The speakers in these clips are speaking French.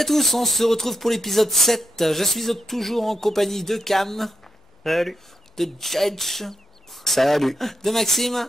à tous, on se retrouve pour l'épisode 7. Je suis toujours en compagnie de Cam, Salut. de Judge, Salut. de Maxime,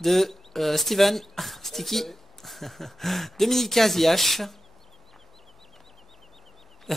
de euh, Steven, Sticky, de Minika Ziach,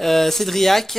euh, Cédriac,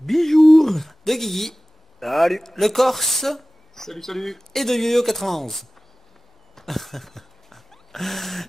Bijou. de Guigui, Salut. le Corse Salut, salut. et de YoYo 91.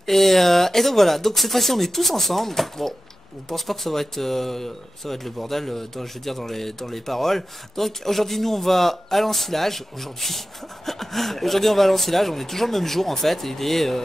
et, euh, et donc voilà, donc cette fois-ci on est tous ensemble. Bon, on pense pas que ça va être euh, ça va être le bordel, euh, dans, je veux dire dans les dans les paroles. Donc aujourd'hui nous on va à l'ensilage. Aujourd'hui, aujourd'hui on va à l'ensilage. On est toujours le même jour en fait. Il est euh,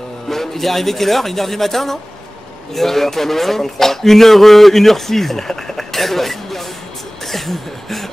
il est arrivé quelle heure? Une heure du matin non? Euh, pas loin. 53. 1h, 1h06.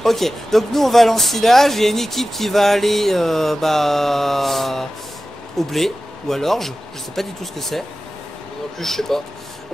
Ok, donc nous on va à l'ensilage. Il y a une équipe qui va aller euh, bah au blé ou à l'orge. Je sais pas du tout ce que c'est. Non plus, je sais pas.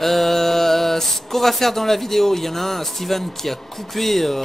Euh, ce qu'on va faire dans la vidéo, il y en a un, Steven, qui a coupé euh,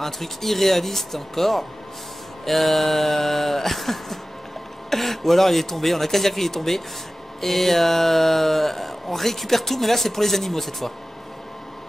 un truc irréaliste encore. Euh, Ou alors il est tombé, on a dire qu'il est tombé. Et euh, on récupère tout, mais là c'est pour les animaux cette fois.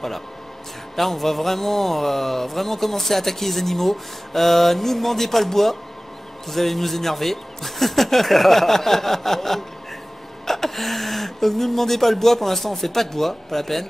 Voilà. Là on va vraiment, vraiment commencer à attaquer les animaux. Euh, nous demandez pas le bois, vous allez nous énerver. Donc ne demandez pas le bois, pour l'instant on fait pas de bois, pas la peine.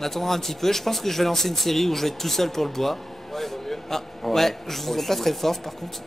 On attendra un petit peu, je pense que je vais lancer une série où je vais être tout seul pour le bois. Ouais, il vaut mieux. Ah, ouais, Ouais, je vous vois pas très fort par contre.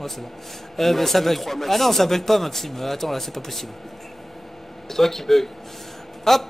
Ouais c'est bon. Euh, mais ça bug. Ah non, maximum. ça bug pas Maxime, Euh, attends là c'est pas possible. C'est toi qui bug. Hop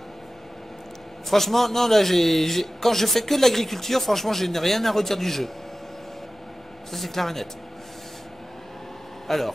Franchement, non là j'ai... j'ai- Quand je fais que de l'agriculture, franchement je n'ai rien à redire du jeu. Ça c'est clair et net. Alors,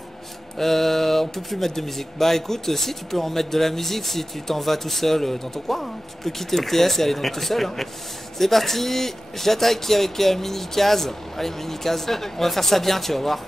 euh, on peut plus mettre de musique. Bah écoute, si tu peux en mettre de la musique si tu t'en vas tout seul euh, dans ton coin. hein. Tu peux quitter le TS et aller le tout seul. hein. C'est parti, j'attaque avec euh, mini case. Allez mini case, on va faire ça bien, tu vas voir.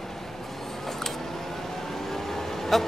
Hop.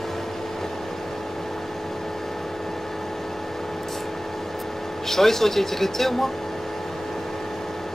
Les chariots ont été traités au moins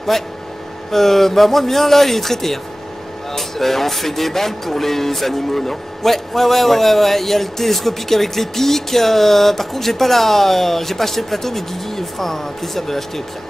Ouais. Euh, bah moi le mien là il est traité. hein. Euh, on fait des balles pour les animaux, non? Ouais, ouais, ouais, ouais, ouais, ouais. Il y a le télescopique avec les pics. euh, par contre, j'ai pas la, j'ai pas acheté le plateau, mais Guigui fera un plaisir de l'acheter au pire.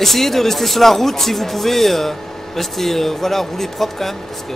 Essayez de rester sur la route si vous pouvez. euh, rester, euh, voilà, rouler propre quand même, parce que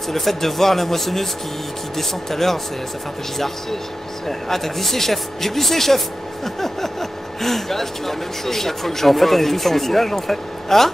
c'est le fait de voir la moissonneuse qui, qui descend tout à l'heure, c'est- ça fait un peu bizarre. glissé, j'ai glissé. Ah, t'as glissé, chef. J'ai glissé, chef. Je tu dis m'as la même glissé, chose il chaque a- fois que je En fait, on un est tous en en fait. Hein?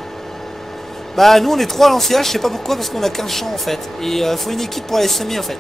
Bah, nous on est trois à l'ancien, je sais pas pourquoi, parce qu'on a qu'un champ en fait. Et euh, faut une équipe pour aller semer en fait.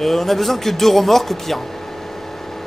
Euh, on a besoin que deux remorques au pire.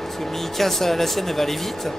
Parce que Mika, la sienne, elle va aller vite.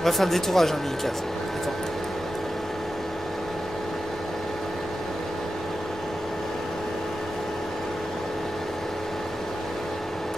On va faire le détourage, hein, Mika. Attends.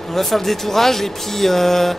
On va faire le détourage et puis, euh,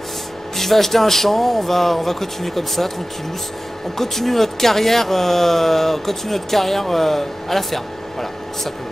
puis je vais acheter un champ. On va, on va continuer comme ça, tranquillous. On continue notre carrière, euh, on continue notre carrière euh, à la ferme. Voilà, tout simplement.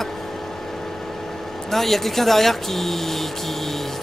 Hop. Non, il y a quelqu'un derrière qui, qui,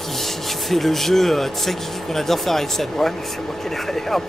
qui, qui fait le jeu, euh, tu sais, qu'on adore faire avec Seb. Ouais, mais c'est moi qui est derrière.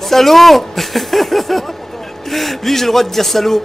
Salaud Lui, j'ai le droit de dire salaud.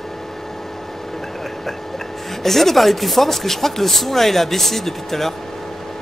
Essayez de parler plus fort parce que je crois que le son là il a baissé depuis tout à l'heure.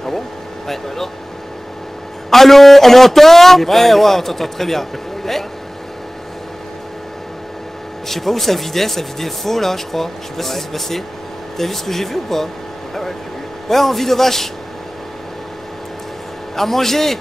Ah bon? Bah non. Allô, on m'entend? Est pas- Ouais, ouais, on t'entend très bien. Eh. Je sais pas où ça vidait, ça vidait faux là, je crois. Je sais pas ce qui Ouais. s'est passé. T'as vu ce que j'ai vu ou pas? Ah ouais, j'ai vu. Ouais, envie de vache. À manger.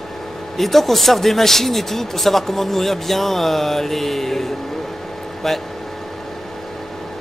Et tant qu'on se serve des machines et tout pour savoir comment nourrir bien euh, Les les. animaux. Ouais.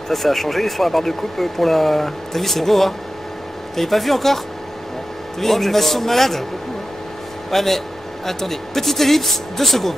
Ça, ça a changé sur la barre de coupe euh, pour la... T'as vu, c'est beau, hein T'avais pas vu encore T'as vu Oh, l'animation de malade beaucoup, hein. Ouais, mais attendez. Petite ellipse, deux secondes.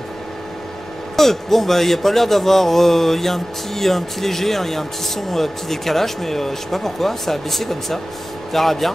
Euh, bon, bah, il n'y a pas l'air d'avoir. Il y a un petit, un petit léger, il y a un petit son, euh, petit décalage, mais euh, je sais pas pourquoi, ça a baissé comme ça. On verra bien.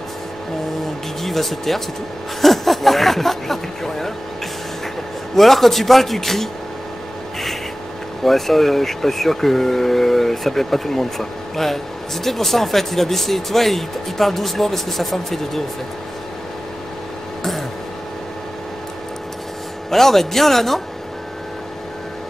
On, Guigui va se taire, c'est tout. Voilà, je dis plus rien. Ou alors quand tu parles, tu cries. Ouais, ça, euh, je suis pas sûr que ça plaît pas tout le monde, ça. Ouais. C'est peut-être pour ça en fait, il a baissé. Tu vois, il, il parle doucement parce que sa femme fait dodo en fait. Voilà, on va être bien là, non?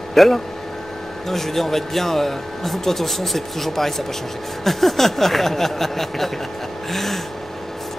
Nickel Non, je veux dire, on va être bien. euh, Toi, ton son, c'est toujours pareil, ça n'a pas changé.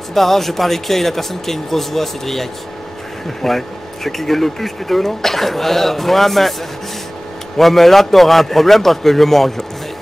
c'est pas grave, je parle écueil, la personne qui a une grosse voix, c'est Driac. Ouais. Ceux qui gueulent le plus plutôt, non? Ouais, Ouais, mais... Ouais, mais là, t'auras un problème parce que je mange.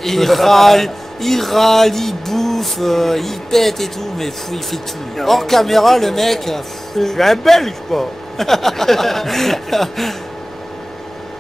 il râle, il râle, il bouffe, euh, il pète et tout, mais fou, il fait tout. Hors caméra, le mec. euh, Je suis un belge, quoi.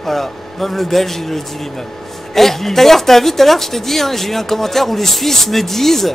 voilà. Même le belge, il le dit lui-même. Eh, D'ailleurs, t'as vu tout à l'heure, je t'ai dit, hein, j'ai eu un commentaire où les Suisses me disent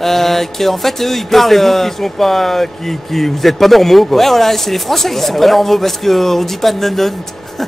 euh, que en fait eux ils parlent. c'est euh, vous qui sont pas... Qui, qui... Vous êtes pas normaux, quoi. Ouais voilà, c'est les Français qui sont pas ouais. normaux parce qu'on dit pas non non.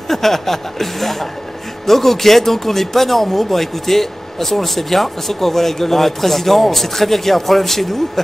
donc ok, donc on n'est pas normaux. Bon écoutez, de toute façon on le sait bien. De toute façon quand on voit la gueule de Ah, notre tout à fait, président, on ouais. sait très bien qu'il y a un problème chez nous.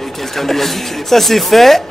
Et quelqu'un lui a dit qu'il est Ça c'est fait.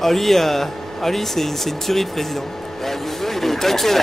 ah lui, euh, ah, lui c'est c'est une tuerie de président. Ah, Yoyo, il est au taquet là.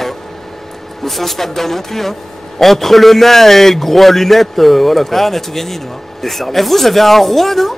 Ne fonce pas dedans non plus. Hein. Entre le nain et le gros à lunettes, euh, voilà, quoi. Ah on a tout gagné nous. Hein. Des services. Et vous avez un roi non?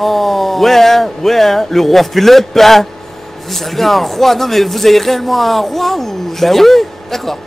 En- Ouais, hein, ouais, hein. Le roi Philippe, hein. Vous avez un roi Non mais vous avez réellement un roi ou je Ben dire- oui. D'accord.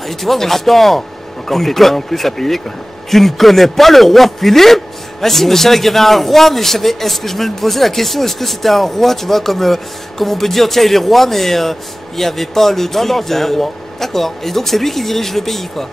Ah, Et tu vois, moi, Attends, Encore quelqu'un en plus à payer, quoi. tu ne connais pas le roi Philippe? Ah si, mais je savais qu'il y avait un roi, mais je savais, est-ce que je me posais la question, est-ce que c'était un roi, tu vois, comme, euh, comme on peut dire, tiens, il est roi, mais euh, il n'y avait pas le truc non, de... un roi. D'accord. Et donc c'est lui qui dirige le pays, quoi.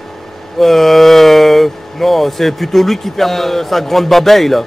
Euh... Non, c'est plutôt lui qui ferme Euh. euh, sa grande babeille, là.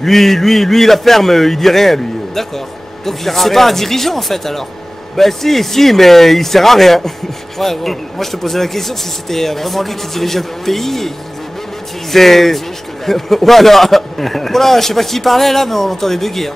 Lui, lui, lui, la ferme, il dit rien, lui. D'accord. Donc c'est pas un dirigeant, en fait, alors. Ben si, si, mais il sert à rien. Ouais, ouais. Moi, je te posais la question si c'était euh, vraiment lui qui dirigeait le pays. C'est... voilà. Voilà, je sais pas qui parlait, là, mais on entendait bugger. hein.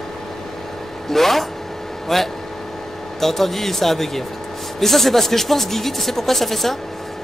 Moi? Ouais. T'as entendu, ça a bugué, en fait. Mais ça, c'est parce que je pense, Guigui, tu sais pourquoi ça fait ça?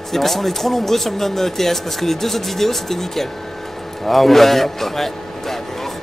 C'est parce qu'on est trop nombreux sur le même euh, TS, parce que les deux autres vidéos, c'était nickel. Ah. Ouais.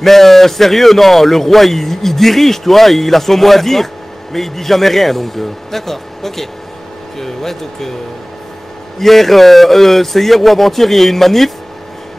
Mais euh, sérieux, non, le roi, il, il dirige, tu vois, il a son mot Ouais, à dire, mais il dit jamais rien, donc... euh. D'accord, ok. Euh, ouais, donc... Euh... Hier, euh, euh, c'est hier ou avant-hier, il y a eu une manif.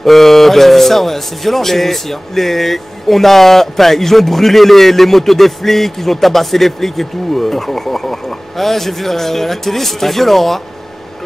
Euh, ouais, ben, j'ai vu ça, ouais. C'est violent chez vous les- aussi. Hein. les, on a, enfin, ils ont brûlé les, les motos des flics, ils ont tabassé les flics et tout. euh. Ouais, j'ai vu euh, la télé, c'était violent. Hein.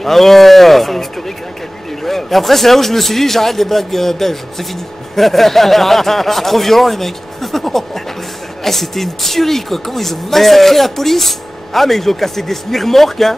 Ah ouais. Déjà. Et après, c'est là où je me suis dit, j'arrête les blagues euh, belges. C'est fini. C'est trop violent, les mecs. Eh, c'était une tuerie, quoi. Comment ils ont massacré euh, la police Ah mais ils ont cassé des smirmorques, hein.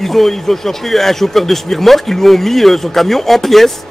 Ils ont, ils ont chopé un chauffeur de smirmorque, ils lui ont mis euh, son camion en pièces.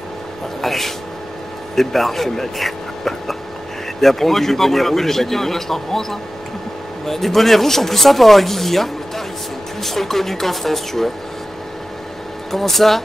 Des barres, ce mec. Et après, on Moi dit je les vais pas Belgique, bah, dis hein, je donc. reste en France. Hein. Ouais, Les bonnets rouges sont plus sympas, Guigui. Hein. Les motards, ils sont plus reconnus qu'en France, tu vois. Comment ça?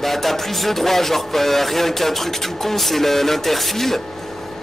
Bah t'as plus de droits, genre euh, rien qu'un truc tout con, c'est le- l'interfile.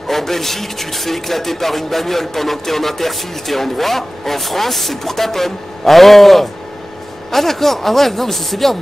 En Belgique, tu te fais éclater par une bagnole pendant que t'es en interfile, t'es en droit. En France, c'est pour ta pomme. Ah ouais. Ah, d'accord. Ah ouais, non, mais ça, c'est bien.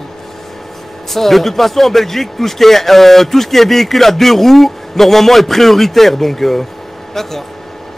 Ça, De toute façon, en Belgique, tout ce qui est, euh, tout ce qui est véhicule à deux roues, normalement est prioritaire, donc. euh, D'accord,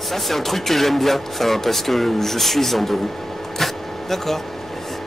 Ça, c'est un truc que j'aime bien. Enfin, parce que je suis en deux roues. d'accord.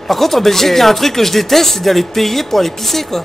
Par contre, en Belgique, il y a un truc que je déteste, c'est d'aller payer pour aller pisser, quoi.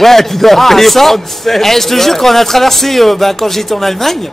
Ouais, tu dois Ah, payer ça 30 cents, Eh, je te ouais. jure, quand on a traversé, euh, bah, quand j'étais en Allemagne,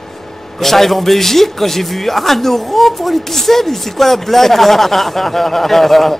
quand j'arrive en Belgique, quand j'ai vu un euro pour pisser, mais c'est quoi la blague là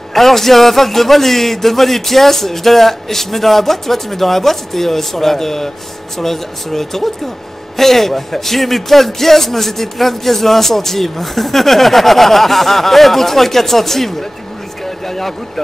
Alors je dis à ma femme, donne-moi les, donne-moi les pièces, je, donne la- je mets dans la boîte, tu vois, tu mets dans la boîte, c'était euh, sur, la, de, sur, la, sur l'autoroute quoi. Hey, Ouais. J'ai mis plein de pièces, mais c'était plein de pièces de 1 centime. Eh, pour 3-4 centimes. Là, tu bouges jusqu'à la dernière goutte, là.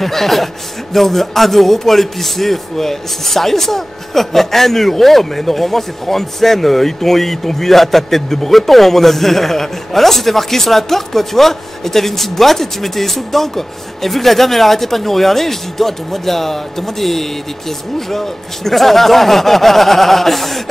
Non mais 1 euro pour aller pisser, ouais. c'est sérieux ça? Mais 1 euro, mais normalement c'est 30 cents. euh, Ils t'ont, ils t'ont vu à ta tête de breton, à mon avis. Alors c'était marqué sur la porte quoi tu vois et t'avais une petite boîte et tu mettais les sous dedans quoi et vu que la dame elle arrêtait pas de nous regarder je dis Dois, donne-moi de la donne-moi des, des pièces rouges là je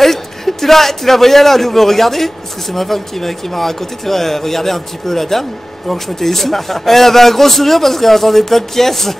Et tu la tu la voyais là nous me regarder? Parce que c'est ma femme qui m'a qui m'a raconté tu vois elle regardait un petit peu la dame pendant que je mettais les sous elle avait un gros sourire parce qu'elle attendait plein de pièces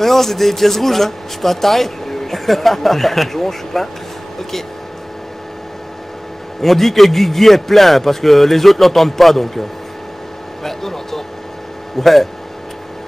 mais non c'était des pièces rouges hein. je suis pas taré Euh, Jouons, Choupin. ok On dit que Guigui est plein parce que les autres l'entendent pas, donc. euh, On l'entend. Ouais.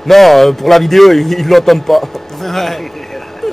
Non, euh, pour la vidéo, ils ils l'entendent pas. ouais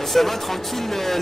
Ça va tranquille euh,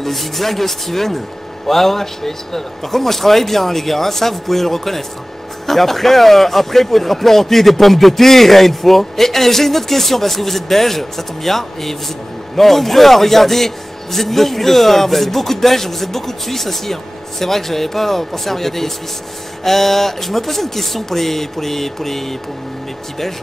les, les zigzags, Steven Ouais, ouais, je fais exprès là. Par contre, moi je travaille bien, les gars. hein, Ça, vous pouvez le reconnaître. hein. Et après, euh, après, il faudra planter des pommes de terre hein, une fois. Et euh, j'ai une autre question parce que vous êtes belge, ça tombe bien, et vous êtes Non, nombreux à suis regarder. Vous êtes Je suis le nombreux, seul à- vous Belge. êtes beaucoup de Belges, vous êtes beaucoup de Suisses aussi. hein. C'est vrai que j'avais pas pensé à regarder les Suisses. Euh, je me posais une question pour les, pour les, pour les, pour mes petits Belges.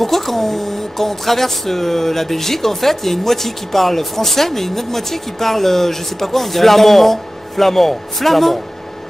Pourquoi quand on, quand on traverse euh, la Belgique, en fait, il y a une moitié qui parle français, mais une autre moitié qui parle, euh, je sais pas quoi, on dirait Flamand. Flamand. Flamand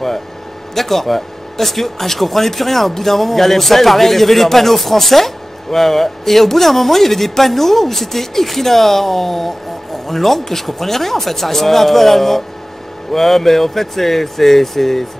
Ouais. D'accord. Ouais. Parce que ah, je comprenais plus rien. Au bout d'un moment, Il y il avait les panneaux français. Ouais, ouais. Et au bout d'un moment, il y avait des panneaux où c'était écrit là en, en- en langue que je comprenais rien en fait. Ça ressemblait un peu à l'allemand. Ouais, mais en fait, c'est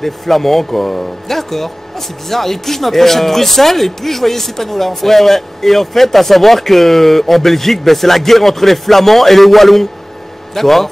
des flamands, quoi. D'accord. Ah, c'est bizarre. Et plus je m'approchais Et, euh, de Bruxelles, et plus je voyais ces panneaux-là en fait. Ouais, ouais. Et en fait, à savoir que en Belgique, ben, c'est la guerre entre les Flamands et les Wallons. D'accord.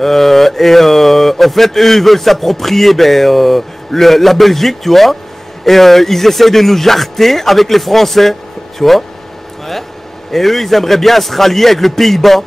Euh, et euh, en fait, eux, ils veulent s'approprier ben, euh, le- la Belgique, tu vois. Et ils essayent de nous jarter avec les Français, tu vois. Ouais. Et eux, ils aimeraient bien se rallier avec le Pays-Bas.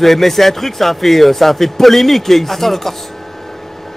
Mais c'est un truc, ça a fait, euh, ça a fait polémique ici. Attends, le Corse.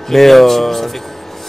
Mais euh,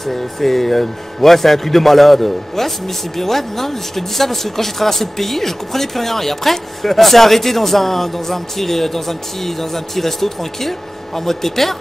c'est, c'est, euh, ouais, c'est un truc de malade. Ouais, mais c'est bien. Ouais, non, je te dis ça parce que quand j'ai traversé le pays, je comprenais plus rien. Et après, on s'est arrêté dans un dans un petit dans un petit dans un petit resto tranquille, en mode pépère.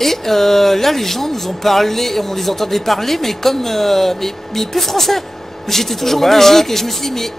Et euh, là, les gens nous ont parlé, on les entendait parler, mais comme euh, mais, mais plus français. J'étais toujours en Ouais, Belgique et je me suis dit mais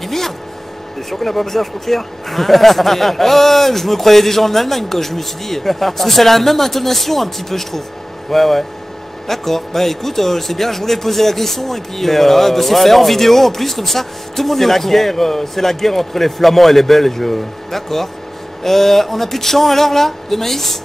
mais merde. T'es sûr qu'on n'a pas passé la frontière? Ah, ouais, je me croyais déjà en Allemagne quoi. Je me suis dit parce que ça a la même intonation un petit peu, je trouve. Ouais, ouais. D'accord. Bah écoute, euh, c'est bien. Je voulais poser la question et puis euh, voilà, euh, bah, c'est ouais, fait en vidéo euh, en plus comme ça. Tout le monde est, C'est au la courant. guerre, euh, c'est la guerre entre les Flamands et les Belges. D'accord. Euh, on a plus de champ alors là De maïs?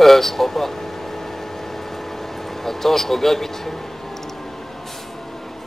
Euh, je crois pas. Attends, je regarde vite.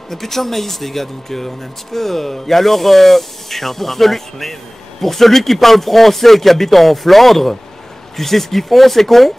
On a plus de champ de maïs les gars, donc euh, on est un petit peu... euh, Et alors, euh, Je suis en Pour train celui- semer, mais- pour celui qui parle français et qui habite en Flandre, tu sais ce qu'ils font, c'est con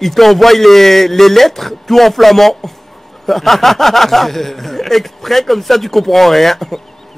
Ils t'envoient les, les lettres tout en flamand. Exprès comme ça, tu comprends rien.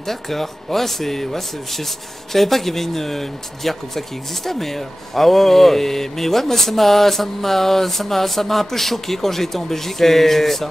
D'accord. Ouais, c'est... Ouais, c'est- je, je savais pas qu'il y avait une, une petite guerre comme ça qui existait, mais... euh, Ah ouais, ouais, ouais. mais, mais ouais, moi ça m'a ça m'a ça m'a ça m'a un peu choqué quand j'ai été en Belgique et j'ai vu ça.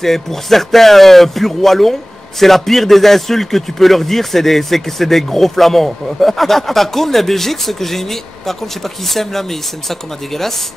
C'est pour certains euh, purs wallons, c'est la pire des insultes que tu peux leur dire, c'est des, c'est que c'est des gros flamands. Bah, par contre, la Belgique, ce que j'ai aimé, par contre, je sais pas qui sème là, mais ils sèment ça comme un dégueulasse.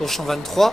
Au champ 23.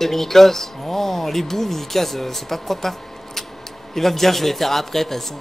C'est Minicas. Oh, les bouts, Minikaz, euh, c'est pas propre, hein. Il va me dire, je vais les faire après, de toute façon.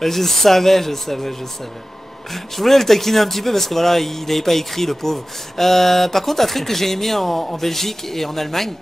Je savais, je savais, je savais. Je voulais le taquiner un petit peu parce que voilà, il n'avait pas écrit, le pauvre. Euh, par contre, un truc que j'ai aimé en, en Belgique et en Allemagne.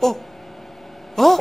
Oh Oh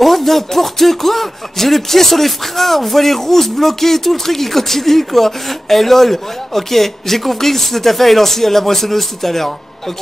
Oh, n'importe quoi J'ai le pied sur les freins, on voit les roues se bloquer et tout, le truc il continue quoi. Eh lol Ok, j'ai compris que cette affaire est lancée la moissonneuse tout à l'heure. hein. Ok.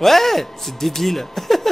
Ouais, c'est débile.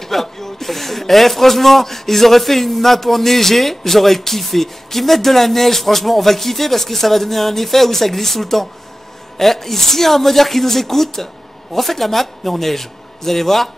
Eh franchement, ils auraient fait une map enneigée, j'aurais kiffé. Qu'ils mettent de la neige, franchement, on va kiffer parce que ça va donner un effet où ça glisse tout le temps. Eh, ici, il y a un modeur qui nous écoute, refaites la map, mais en neige. Vous allez voir,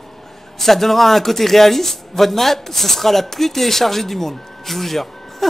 ça donnera un côté réaliste. Votre map, ce sera la plus téléchargée du monde. Je vous jure.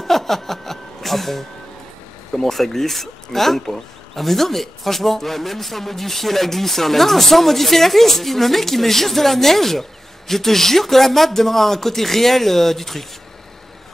Comment ça glisse? Hein? pas. Ah mais non, mais franchement... Ouais, même sans modifier la glisse. Hein, la Non, glisse, sans modifier la glisse. Le mec, il met juste de la neige. Je te jure que la map donnera un côté réel euh, du truc.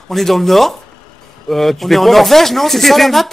On est dans le nord. Euh, tu On fais est en Norvège, non C'est ça la map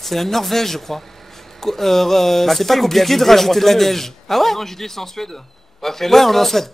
C'est la Norvège, je crois. Euh, euh, Maxime, c'est pas compliqué de rajouter de la neige. Ah ouais Non, j'ai dit c'est en Suède. Bah, Ouais, on est en. Suède.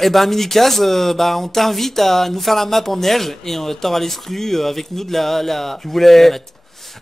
Eh ben, Minicaz, euh, bah, on t'invite à nous faire la map en neige et euh, t'auras l'exclu euh, avec nous de la, la, Tu la voulais, map. tu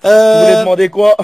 Euh, voulais demander quoi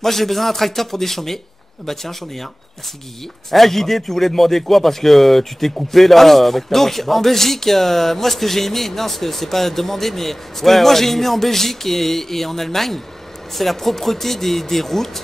moi, j'ai besoin d'un tracteur pour déchaumer. Bah tiens, j'en ai un. Merci Guigui. C'est sympa. JD, tu voulais demander quoi? Parce que tu t'es coupé là Ah oui, avec ta Donc en Belgique, euh, moi ce que j'ai aimé, non, ce que c'est pas demandé, mais ce que Ouais, moi ouais, j'ai aimé en Belgique et, et en Allemagne, c'est la propreté des, des routes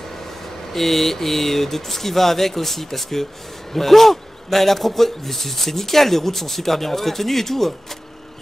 et, et de tout ce qui va avec aussi, parce que De euh, quoi? bah, la propre, c'est nickel, les routes sont super bien Ah ouais. entretenues et tout.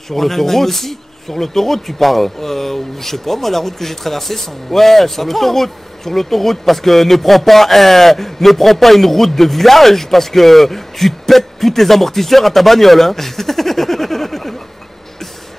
Sur l'autoroute? aussi. Sur l'autoroute, tu parles Euh, je sais pas, moi la route que j'ai traversée sont Ouais, sur l'autoroute. Sur l'autoroute, parce que ne prends pas un, ne prends pas une route de village, parce que tu te pètes tous tes amortisseurs à ta bagnole. Hein.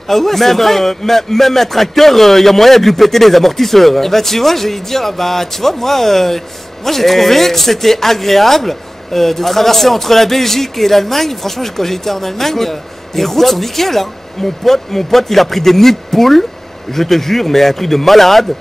Ah ouais, c'est même, vrai. euh, même, même un tracteur, il y a moyen de lui péter les amortisseurs. hein. Et bah tu vois, j'allais dire, bah tu vois, moi, euh, moi j'ai Et- trouvé que c'était agréable euh, de Ah, traverser non. entre la Belgique et l'Allemagne. Franchement, quand j'ai été en Allemagne, Écoute, euh, les routes sont nickel. Hein. Mon pote, mon pote, il a pris des nids de poules, je te jure, mais un truc de malade.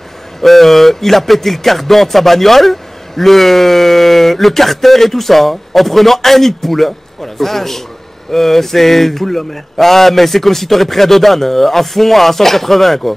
Euh, il a pété le cardan de sa bagnole, le, le carter et tout ça, hein, en prenant un nid de poule. hein. Oh la vache. Euh, c'est... Une poule là, mais. Ah, mais c'est comme si t'aurais pris un Dodan, euh, à fond à 180, quoi.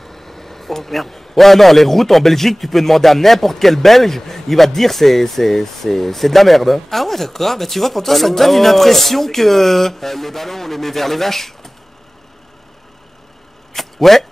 Oh merde. Ouais, non, les routes en Belgique, tu peux demander à n'importe quel Belge, il va te dire c'est, c'est, c'est, c'est de la merde. hein. Ah ouais, d'accord. Bah tu vois, pour toi, ça te donne ah une ouais, impression que... Euh, les ballons, on les met vers les vaches. Ouais,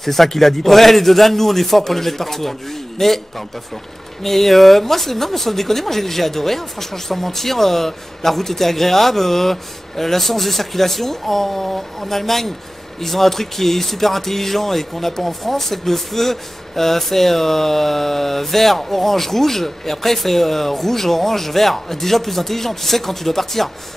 c'est ça qu'il a dit. toi. Ouais, les Dodan, nous, on est fort pour Euh, les mettre partout. hein. il- Mais- il parle pas fort. Mais euh, moi, c'est non, mais sans déconner, moi j'ai j'ai adoré. hein. Franchement, sans mentir, euh, la route était agréable. euh, euh, la sens de circulation en, en Allemagne, ils ont un truc qui est super intelligent et qu'on n'a pas en France, c'est que le feu euh, fait euh, vert, orange, rouge, et après il fait euh, rouge, orange, vert. Déjà plus intelligent. Tu sais quand tu dois partir.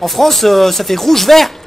En France, ça fait rouge, vert.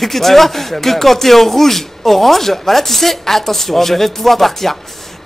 Que tu Ouais, vois que quand t'es au rouge, orange, voilà, tu sais, attention, Oh, je mais- vais pouvoir partir.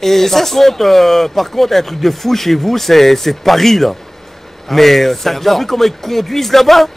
Et ça, Par c'est- contre, par contre, un truc de fou chez vous, c'est, Paris là. mais Ah, c'est t'as déjà vu comment ils conduisent là-bas?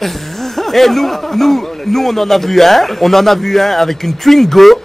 Et nous, nous, nous, on en a vu un. On en a vu un avec une Twingo.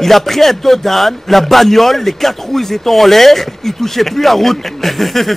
Il a pris un Dodan, la bagnole, les quatre roues ils étaient en l'air, il touchait plus la route.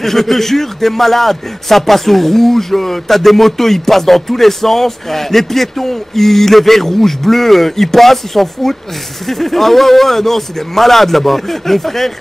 Je te jure, des malades. Ça passe au rouge, euh, t'as des motos, ils passent dans tous les sens. Ouais. Les piétons, ils, les verts, rouge, bleu, euh, ils passent, ils s'en foutent. ah ouais, ouais, non, c'est des malades là-bas. Mon frère,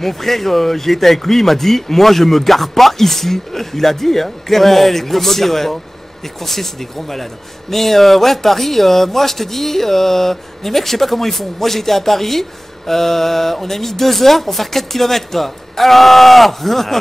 mon frère, euh, j'ai été avec lui, il m'a dit, moi je me gare pas ici. Il a dit, hein, clairement. Ouais, je me gare ouais. pas. Les coursiers, c'est des gros malades. Mais euh, ouais, Paris, euh, moi je te dis, euh, les mecs, je sais pas comment ils font. Moi j'ai été à Paris, euh, on a mis deux heures pour faire 4 km quoi. Ah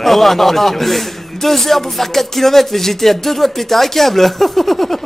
Ah ouais, non, laisse Deux heures pour faire 4 km, mais j'étais à deux doigts de péter un câble.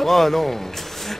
Ouais, non.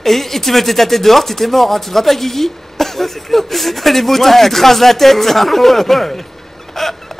Et, et tu mettais ta tête dehors, t'étais mort, hein. tu te rappelles Guigui Ouais, clair. Les motos Ouais, qui te rasent la tête ouais, ouais.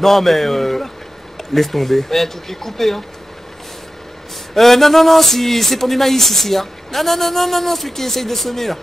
Non, mais euh, laisse tomber. Mais tout qui est coupé, hein. Euh, Non, non, non, si, c'est pour du maïs ici. Hein. Non, non, non, non, non, non, celui qui essaye de semer là.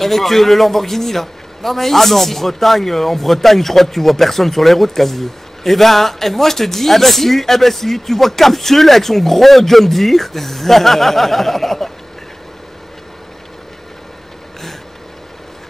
Avec quoi, euh, le Lamborghini là. Non, maïs Ah non, en ici. Bretagne, euh, en Bretagne, je crois que tu vois personne sur les routes quasi. Eh ben, et moi je te dis, Eh ben ici, si, eh ben si, tu vois Capsule avec son gros John Deere.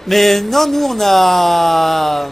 Mais non, nous on a...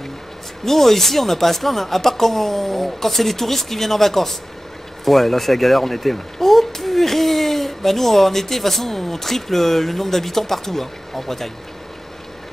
Nous ici on n'a pas à se plaindre, hein, à part quand, quand c'est les touristes qui viennent en vacances. Ouais, là c'est la galère en été. là. Oh purée Bah nous en été, de toute façon on triple le nombre d'habitants partout hein, en Bretagne.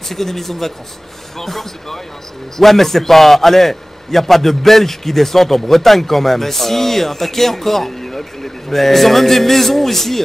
C'est que des maisons de vacances. Bah, encore, c'est pareil, hein. Ouais, mais c'est pas... Allez, il a pas de Belges qui descendent en Bretagne quand même. Bah si, un paquet encore. Il y en a qui ont des maisons. Mais- Ils ont même des maisons ici.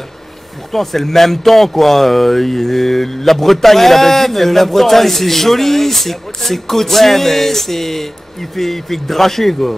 Pourtant, c'est le même temps, quoi. euh, La Bretagne et la Ouais, Belgique, mais c'est le la Bretagne c'est joli, c'est c'est côtier, Ouais, mais- c'est... Il fait, il fait que dracher, quoi.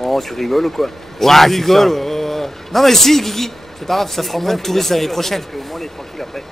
Oh, tu rigoles ou quoi? Ouais, ouais, ouais, ouais. Non mais si Guigui, c'est pas grave, ça fera moins de touristes l'année prochaine. Tranquille après.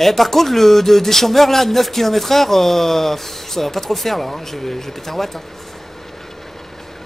Eh, par contre, le, de- des chômeurs là, 9 km heure, euh, ça va pas trop le faire là, hein. je, vais, je vais péter un watt. hein.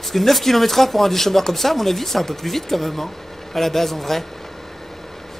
Parce que 9 km heure pour un déchômeur comme ça, à mon avis, c'est un peu plus vite quand même, hein, à la base en vrai.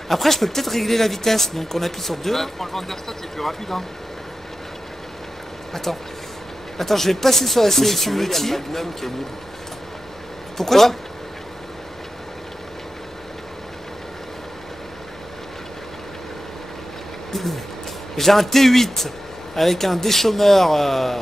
Après, je peux peut-être régler la vitesse, donc on appuie sur 2. Ouais, prends le Van der Stat, il est plus rapide, hein. Attends. Attends, je vais passer sur la Ou si sélection de veux, il y a le l'outil. Magnum qui est libre. Pourquoi Quoi je- J'ai un T8 avec un déchômeur euh,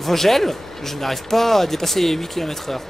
Vogel. Je n'arrive pas à dépasser les 8 km heure.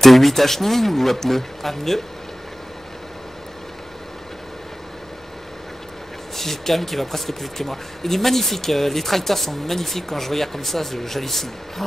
T'es 8 à chenille ou à pneu à pneu. J'ai Cam qui va presque plus vite que moi. Il est magnifique, euh, les tracteurs sont magnifiques quand je regarde comme ça, je- j'hallucine. Oh.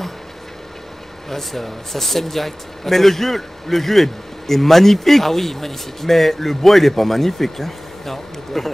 Ouais, ça, ça sème direct. Mais le jeu, le jeu est, est magnifique. Ah oui, magnifique. Mais le bois, il est pas magnifique. hein. Non, le bois.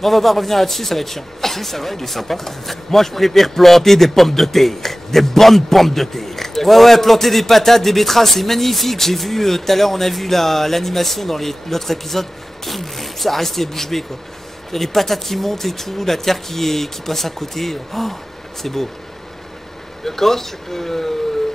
Bon, on va pas revenir là-dessus, ça va être chiant. Si, ça va, il est sympa. Moi, je préfère planter des pommes de terre. Des bonnes pommes de terre. Ouais, ouais, planter des patates, des betteraves, c'est magnifique. J'ai vu, euh, tout à l'heure, on a vu la- l'animation dans les- l'autre épisode. Ça a resté bouche bée, quoi. Il y a les patates qui montent et tout, la terre qui, est, qui passe à côté. Oh, c'est beau. Le COS, tu peux... euh,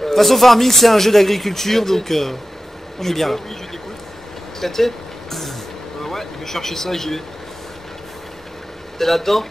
De toute façon, farming, c'est un jeu d'agriculture, donc euh, on est bien là. Oui, je t'écoute. traité Euh, ouais, je vais chercher ça et j'y vais. T'es là-dedans?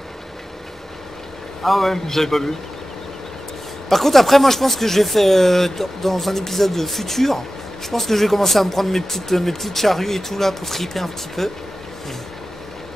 Ah ouais, j'avais pas vu. Par contre après moi je pense que je vais faire euh, dans, un épisode futur, je pense que je vais commencer à me prendre mes petites mes petites charrues et tout là pour triper un petit peu.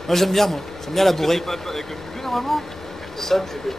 Moi j'aime bien moi, j'aime bien la bourrer. C'est pas pas avec le PV normalement C'est ça le PV.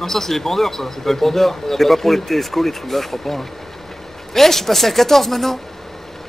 Non, ça c'est les bandeurs, ça. C'est pas Le bandeur, on a C'est pas pour les TSCO les trucs là, je crois pas. hein. Eh je suis passé à 14 maintenant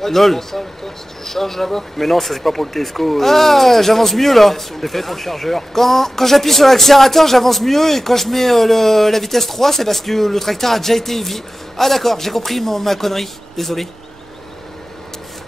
Ouais, Lol. prends ça, toi, si tu charges là-bas. Mais non, ça c'est pas pour le TSCO. euh, Ah j'avance mieux là C'est fait pour le chargeur. Quand, quand j'appuie sur l'accélérateur j'avance mieux et quand je mets euh, le- la vitesse 3 c'est parce que le tracteur a déjà été vi... Ah d'accord j'ai compris mon- ma connerie, désolé.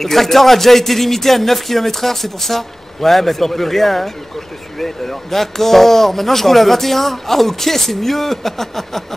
Le tracteur a déjà été limité à 9 km heure c'est pour ça? Ouais, mais C'est t'en peux rien, hein. Quand je, te suivais tout à l'heure. D'accord, maintenant je roule à peux- 21 Ah ok c'est mieux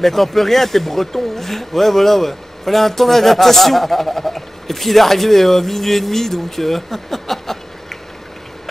Mais t'en peux rien, t'es breton. hein. Ouais voilà ouais. Fallait un temps d'adaptation. et puis il est arrivé euh, minuit et demi donc euh,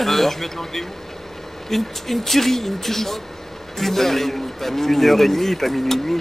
Euh, je vais où? Une, une tuerie, une tuerie. Une heure et demie, pas minuit. Une heure et demie, pas minuit et demi.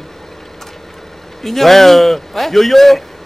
Une Ouais, heure et demie. euh, Ouais. yo-yo,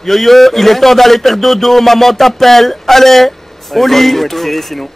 yo-yo, il est temps d'aller faire dodo, maman t'appelle. Allez, au lit. sinon.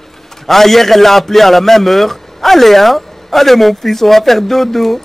Ah, hier, elle l'a appelé à la même heure. Allez, hein. Allez, mon fils, on va faire dodo.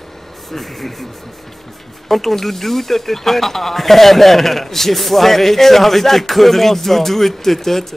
Prends ton doudou, ta ta ta. Eh ben, J'ai foiré tiens, avec tes conneries de doudou et de tête.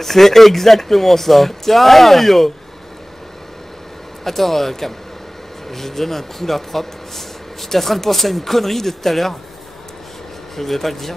C'est exactement ça. Tiens Ah. Attends, euh, Cam. Je te donne un coup là propre. J'étais en train de penser à une connerie de tout à l'heure. Je vais pas le dire.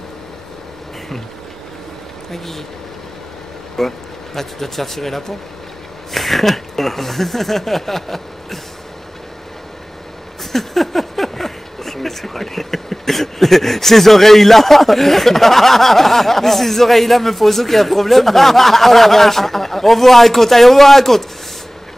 Ah, Guigui. Quoi? Bah tu dois te faire tirer la peau. Ces oreilles-là. Mais ces oreilles là me posent aucun problème. mais- Oh la vache. On vous raconte, allez on vous raconte.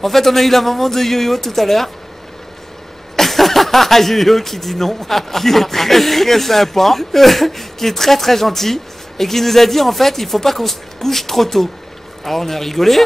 En fait on a eu la maman de Yo-Yo tout à l'heure. Yo-Yo qui dit non. qui est très très sympa. qui est très très gentil et qui nous a dit en fait il faut pas qu'on se couche trop tôt. Alors on a rigolé.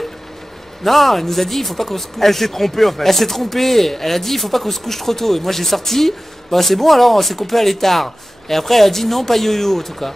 Non, elle nous a dit il faut pas qu'on se couche. Elle s'est trompée en fait. Elle s'est trompée. Elle a dit il faut pas qu'on se couche trop tôt. Et moi j'ai sorti. Bah c'est bon alors on s'est coupé à l'étard. Et après elle a dit non pas yo-yo en tout cas.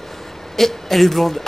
Et elle est blonde.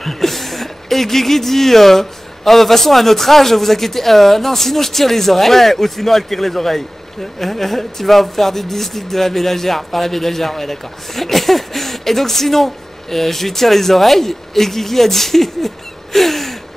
et Guigui dit euh, bah, de toute façon à notre âge vous inquiétez. euh, non sinon je tire les oreilles. Ouais, ou sinon elle tire les oreilles. tu vas faire des dislikes de la ménagère. Par la ménagère, ouais d'accord. et donc sinon, euh, je lui tire les oreilles et Guigui a dit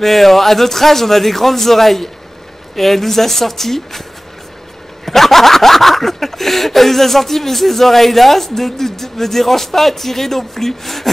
Mais euh, à notre âge on a des grandes oreilles. Et elle nous a sorti. elle nous a sorti mais ces oreilles là ne, me dérangent pas à tirer non plus.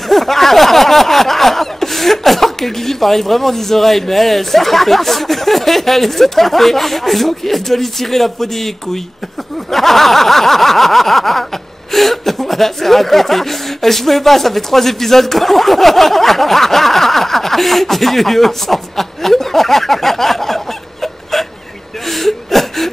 Alors que Guigui parlait vraiment des oreilles, mais elle, s'est trompée. elle s'est trompée. Et donc elle doit lui tirer la peau des couilles. Voilà, c'est raconté. Euh, Je pouvais pas, ça fait trois épisodes qu'on... Yo-Yo s'en va.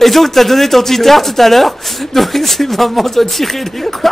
Et donc t'as donné ton Twitter tout à l'heure, donc c'est maman doit tirer les couilles.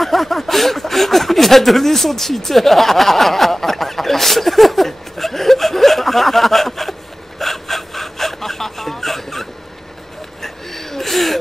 Il a donné son Twitter.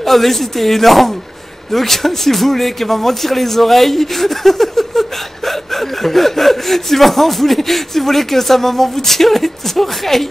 Ah mais c'était énorme. Donc si vous voulez que maman tire les oreilles, si maman voulait, si vous voulez que sa maman vous tire les oreilles,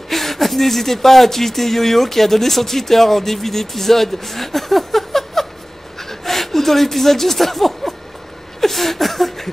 n'hésitez pas à tweeter Yo-Yo qui a donné son Twitter en début d'épisode. Ou dans l'épisode juste avant.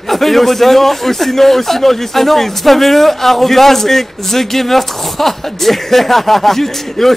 Ah, mais Et ou sinon, ou sinon, ou sinon j'ai son Ah non, Facebook. spammez-le, arrobase J'ai TheGamer3. YouTube. Et ou,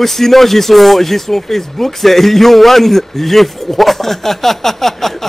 ou sinon j'ai son j'ai son Facebook, c'est Yohan, j'ai froid.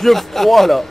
j'ai froid là.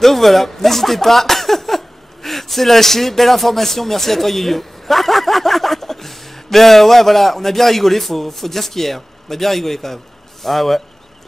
Donc voilà, n'hésitez pas. C'est lâché, belle information, merci à toi Yo-Yo. Mais euh, ouais voilà, on a bien rigolé, faut, faut dire ce qui est. hein. On a bien rigolé quand même. Ah ouais.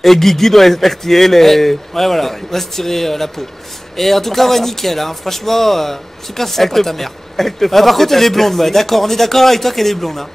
Et Guigui doit se faire tirer les. Ouais, ouais, voilà, on va se tirer euh, la peau. Et en tout cas ouais nickel, hein. franchement, euh, super sympa te- ta mère. Ouais, frappe par contre elle est blonde, ouais, d'accord, on est d'accord avec toi qu'elle est blonde. Hein.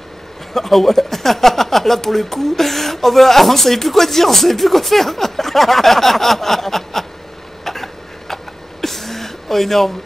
Ah ouais. Là pour le coup, ah, on savait plus quoi dire, on savait plus quoi faire. oh énorme.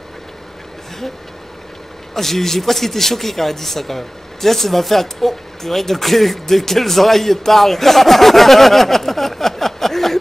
Oh, J'ai j'ai presque été choqué quand elle a dit ça quand même. Tu vois, ça m'a fait un... Oh purée, de, que- de quelles oreilles elle parle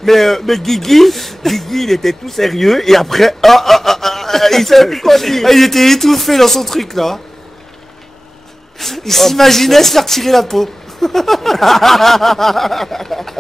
Mais, euh, mais Guigui, Guigui il était tout sérieux et après, ah, ah, ah, ah, il savait plus quoi dire. Ah, il était étouffé dans son truc là. Il s'imaginait se faire tirer la peau.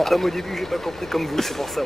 Comme au début, j'ai pas compris comme vous, c'est pour ça.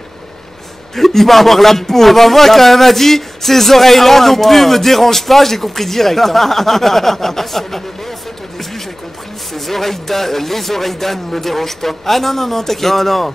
Il va avoir la peau. Ah bah moi La- quand même a dit ces oreilles là Ah ouais, non moi. plus me dérangent pas, j'ai compris direct. hein. Moi, sur le moment, en fait, au début, j'ai compris, ces oreilles d'âne- les oreilles d'âne me dérangent pas. Ah non non non t'inquiète. Non, non.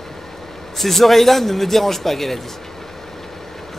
Ces oreilles là ne me dérangent pas qu'elle a dit.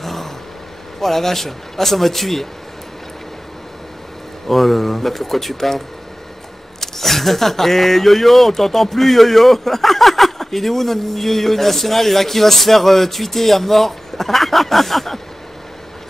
Oh. Oh la vache. Ah ça m'a tué. Oh là là. Bah, pourquoi tu parles? Et Yo-Yo, on t'entend plus Yo-Yo. Il est où notre yo-yo national Et là qui va se faire euh, tweeter à mort.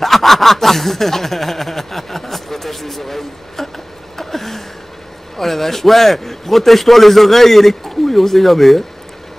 Je protège les oreilles. Oh la vache. Ouais, protège-toi les oreilles et les couilles, on sait jamais. hein.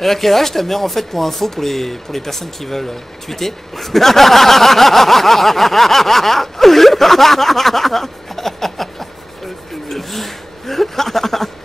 Elle a quel âge ta mère en fait pour info pour les pour les personnes qui veulent euh, tweeter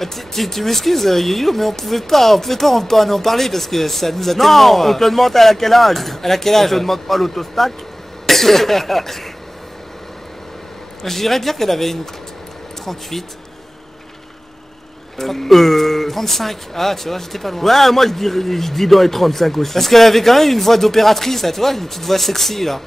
Tu, tu- tu m'excuses euh, Yo-Yo mais on pouvait pas on pouvait pas en, pas en parler parce que ça nous a Non, tellement... on euh, te demande à quel âge. A quel On âge te demande pas l'autostack. Je dirais bien qu'elle avait une 38, Euh... 35. Ah tu vois j'étais pas loin. Ouais, moi je dis, je dis dans les 35 aussi. Parce qu'elle avait quand même une voix d'opératrice là tu vois, une petite voix sexy là.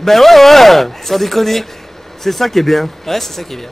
Ben ouais, ouais. Sans déconner. C'est ça qui est bien. Ouais c'est ça qui est bien.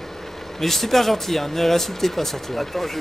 Mais je suis super gentil, hein, ne l'insultez pas surtout. hein. Attends, je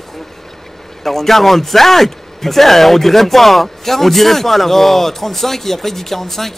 compte. 45. 45 Putain, on dirait pas. hein. 45 On dirait pas la Non, voix. 35 et après il dit 45.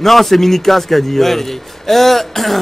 Non, c'est Minicas qui a dit. Ouais, euh. Euh,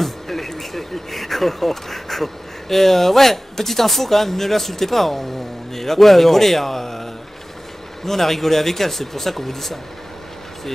euh, ouais, petite info quand même, ne l'insultez pas, on est là pour Ouais, rigoler. hein. Nous on a rigolé avec elle, c'est pour ça qu'on vous dit ça. C'est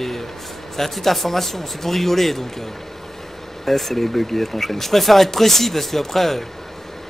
c'est la petite information, c'est pour rigoler donc. euh, Ah, c'est les attends, je je préfère être précis parce que après, euh,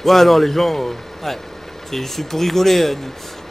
Ouais, non, les gens. euh, c'est c'est pour rigoler. euh,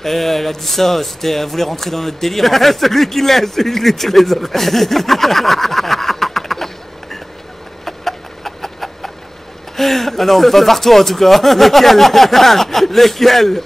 Elle, elle a dit ça, c'était, elle voulait rentrer dans notre délire. en fait. celui qui laisse, je lui tire les oreilles. ah non, pas par toi en tout cas. Lequel? Lequel?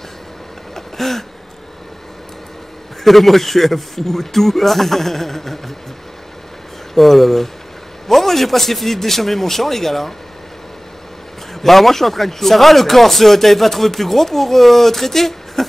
Moi je suis un fou, tout. oh là là. Bon, moi j'ai presque fini de déchaumer mon champ, les gars là. Bah moi je suis en train de chauffer. Ça va le corse, euh, t'avais pas trouvé plus gros pour euh, traiter? Moi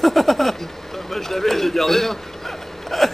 je l'avais, j'ai gardé.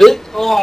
Oui Oh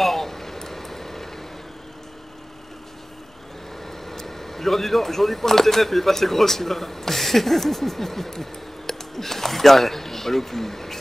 J'aurais dû, prendre le TNF, il est pas assez gros celui-là. Regarde, on va l'eau qui-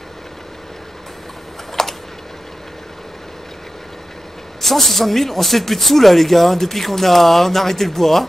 160 000, on se fait plus de sous là les gars, hein, depuis qu'on a, on a arrêté le bois. hein.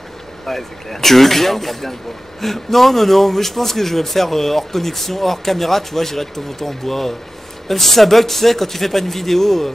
Ouais, c'est clair. Tu veux que. Non, non, non, mais je pense que je vais le faire euh, hors connexion, hors caméra, tu vois, j'irai de temps en temps en bois. euh. Même si ça bug, tu sais, quand tu fais pas une vidéo. euh.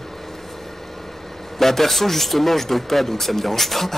Bah perso justement je bug pas donc ça me dérange pas.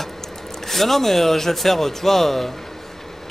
Non, non, mais je vais le faire, tu vois,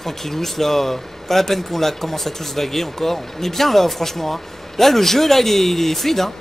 tranquillous là. Pas la peine qu'on la commence à tous vaguer encore. On est bien là, franchement. hein. Là, le jeu là, il est, il est fluide. Hein.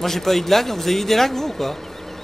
Moi, j'ai pas eu de lag. Vous avez eu des lags vous ou quoi?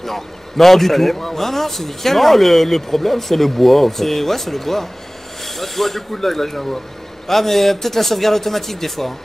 Non. Non du tout. allait. Non, non, c'est nickel. Non, là. le, le problème c'est le bois en fait. Ouais, c'est le bois. hein. Là tu vois du coup de lag là je viens voir. Ah, mais euh, peut-être la sauvegarde automatique des fois. hein.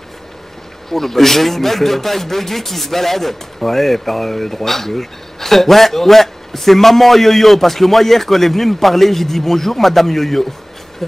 Oh, J'ai une fait, de paille buggée qui se balade. Ouais, par euh, droite, gauche. Ouais, ouais, c'est maman Yo-Yo parce que moi hier quand elle est venue me parler, j'ai dit bonjour madame Yo-Yo.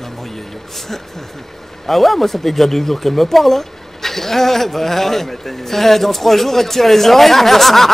Maman yo-yo. Ah ouais, moi ça fait déjà deux jours qu'elle me parle hein. Ah, bah, Ouais, ouais. mais t'as- Ouais, Dans trois jours, elle te tire les oreilles, mon garçon.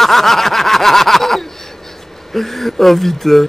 Oh putain.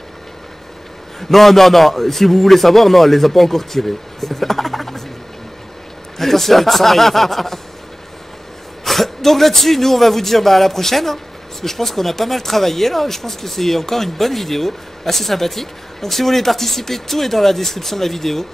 Non, non, non, si vous voulez savoir, non, elle les a pas encore tirés. Attention, elle te s'enraye, en fait. Donc là-dessus, nous, on va vous dire bah, à la prochaine. hein, parce que je pense qu'on a pas mal travaillé là. Je pense que c'est encore une bonne vidéo. Assez sympathique. Donc si vous voulez participer, tout est dans la description de la vidéo.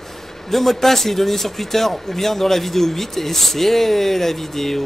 Le mot de passe est donné sur Twitter ou bien dans la vidéo 8. Et c'est la vidéo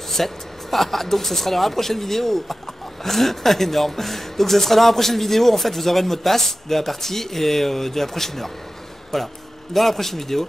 7. Donc ce sera dans la prochaine vidéo. Énorme. Donc ce sera dans la prochaine vidéo. En fait, vous aurez le mot de passe de la partie et euh, de la prochaine heure. Voilà. Dans la prochaine vidéo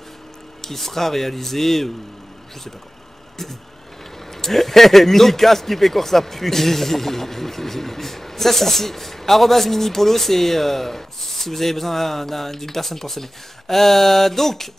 qui sera réalisée, euh, je sais pas quand. Mini casque qui fait corps ça pue. Ça c'est si. Arrobase mini polo c'est euh, si vous avez besoin d'un- d'une personne pour s'aimer. Euh, donc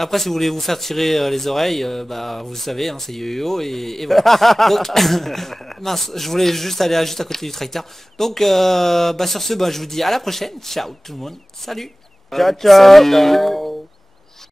Après, si vous voulez vous faire tirer euh, les oreilles, euh, bah vous savez, hein, c'est yo-yo et, et voilà. Donc, mince, je voulais juste aller à- juste à côté du tracteur. Donc, euh, bah sur ce, bah je vous dis à la prochaine. Ciao tout le monde. Salut. Ciao, ciao. Salut.